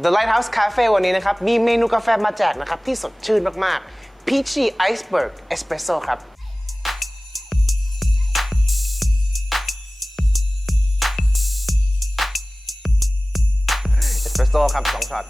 The Lighthouse Cafe วันนี้นะครับ มีเมนูกาแฟมาแจกนะครับ ที่สดชื่นมาก ๆ Peachy Iceberg Espresso ครับ เอสเปรสโซ่ครับสองช็อต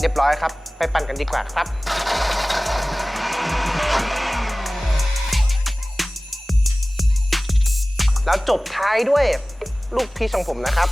เรียบร้อยครับ ไปปั่นกันดีกว่าครับ แล้วจบท้ายด้วยลูกพีชของผมนะครับ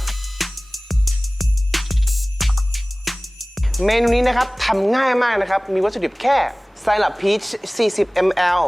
เมนูนี้นะครับทำง่ายมากนะครับ มีวัตถุดิบแค่ไซรัปพีช 40 ml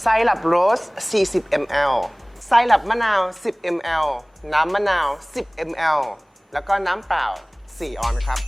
ไซรัปโรส 40 ml ไซรัปมะนาว 10 ml น้ำมะนาว 10 ml แล้วก็น้ำเปล่า 4 ออนครับ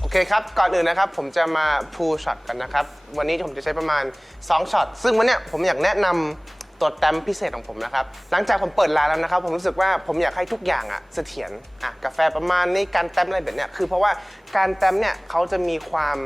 โอเคครับ ก่อนอื่นนะครับ ผมจะมาพูช็อตกันนะครับ วันนี้ผมจะใช้ประมาณ 2 ช็อต ซึ่งวันเนี้ยผมอยากแนะนำ ตัวแต้มพิเศษของผมนะครับ หลังจากผมเปิดร้านแล้วนะครับ ผมรู้สึกว่าผมอยากให้ทุกอย่างอะเสถียรอะกาแฟประมาณนี้การแต้มอะไรแบบเนี้ยคือเพราะว่าการแต้มเนี่ยเขาจะมีความ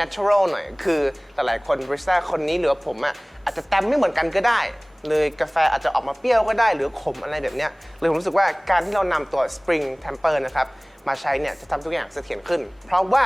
natural หน่อย คือหลายๆคนบริสต้าคนนี้หรือว่าผมอะอาจจะแต้มไม่เหมือนกันก็ได้ เลยกาแฟอาจจะออกมาเปรี้ยวก็ได้ หรือขมอะไรแบบเนี้ยเลยผมรู้สึกว่าการที่เรานำตัว spring temper นะครับมาใช้เนี่ยจะทำทุกอย่างเสถียรขึ้น เพราะว่า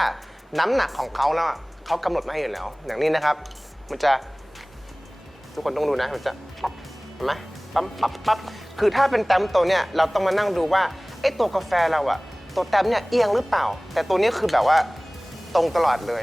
น้ำหนักของเขาแล้วอะเขากำหนดมาให้อยู่แล้ว อย่างนี้นะครับ มันจะ ทุกคนต้องดูนะมันจะปั๊บเห็นไหมปั๊บปั๊บปั๊บคือถ้าเป็นแต้มตัวเนี่ยเราต้องมานั่งดูว่าไอ้ตัวกาแฟเราอะตัวแต้มเนี่ยเอียงหรือเปล่า แต่ตัวนี้คือแบบว่าตรงตลอดเลย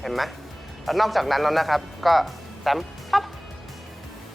เห็นไหมแล้วนอกจากนั้นแล้วนะครับ ก็แต้มปั๊บ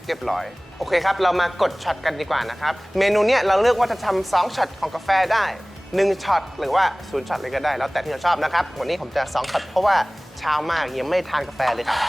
เรียบร้อยโอเคครับ เรามากดช็อตกันดีกว่านะครับ เมนูเนี้ยเราเลือกว่าจะทำสองช็อตของกาแฟได้1ช็อตหรือว่าศูนย์ช็อตเลยก็ได้ แล้วแต่ที่เราชอบนะครับ วันนี้ผมจะ2ช็อตเพราะว่าเช้ามากยังไม่ทานกาแฟเลยครับ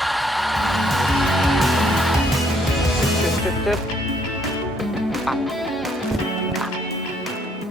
จึ๊บจึ๊บจึ๊บปับปับ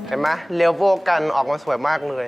เห็นไหมเลเวลกันออกมาสวยมากเลย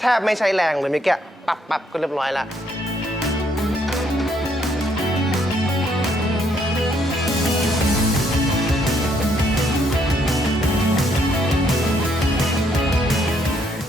แทบไม่ใช้แรงเลยเมื่อกี้ปับปับก็เรียบร้อยล้ว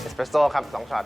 เอสเปรสโซ่ครับ2ช็อต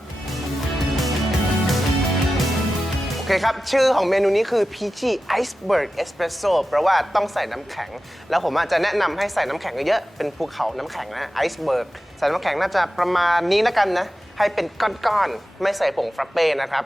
เคครับ ชื่อของเมนูนี้คือ Peachy Iceberg Espresso แปลว่าต้องใส่น้ำแข็ง แล้วผมอาจจะแนะนำให้ใส่น้ำแข็งเยอะๆเป็นภูเขาน้ำแข็งนะ Iceberg ใส่น้ำแข็งน่าจะประมาณนี้แล้วกันนะ ให้เป็นก้อนๆ ไม่ใส่ผงฟรัปเป้นะครับ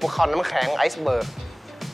ภูเขาน้ำแข็ง Iceberg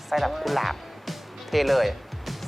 ไซรัปกุหลาบเทเลย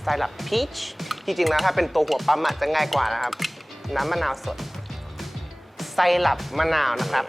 ไซรัปพีชจริงๆนะถ้าเป็นตัวหัวปั๊มอาจจะง่ายกว่านะครับ น้ำมะนาวสดไซรัปมะนาวนะครับ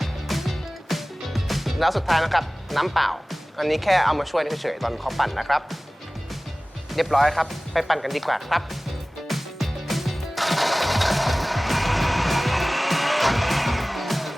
แล้วสุดท้ายนะครับ น้ำเปล่า อันนี้แค่เอามาช่วยเฉยๆตอนเขาปั่นนะครับ เรียบร้อยครับ ไปปั่นกันดีกว่าครับ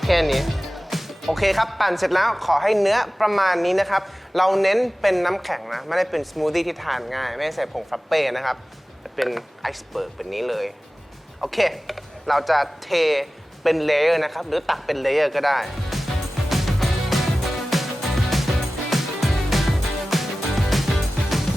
แค่นี้โอเคครับ ปั่นเสร็จแล้วขอให้เนื้อประมาณนี้นะครับ เราเน้นเป็นน้ำแข็งนะ ไม่ได้เป็นสมูทตี้ที่ทานง่าย ไม่ได้ใส่ผงฟรัปเป้นะครับเป็นไอซ์เบิร์กแบบนี้เลย โอเค เราจะเทเป็นเลเยอร์นะครับ หรือตักเป็นเลเยอร์ก็ได้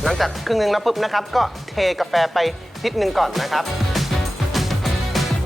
หลังจากครึ่งหนึงแล้วปุ๊บนะครับ ก็เทกาแฟไปนิดนึงก่อนนะครับ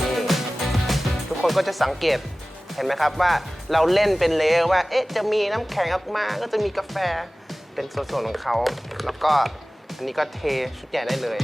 นี่ทุกคนก็จะสังเกตเห็นไหมครับว่าเราเล่นเป็นเลเยอร์ว่า เอ๊ะจะมีน้ำแข็งออกมา ก็จะมีกาแฟเป็นส่วนๆของเขา แล้วก็อันนี้ก็เทชุดใหญ่ได้เลย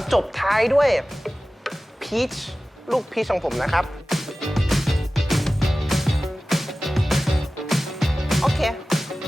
แล้วจบท้ายด้วยพีชลูกพีชของผมนะครับ โอเค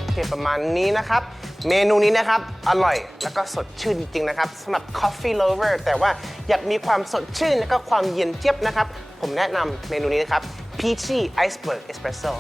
โอเคประมาณนี้นะครับ เมนูนี้นะครับ อร่อยแล้วก็สดชื่นจริง ๆ นะครับสำหรับ Coffee Lover แต่ว่าอยากมีความสดชื่น แล้วก็ความเย็นเจี๊ยบนะครับ ผมแนะนำเมนูนี้นะครับ Peachy Iceberg Espresso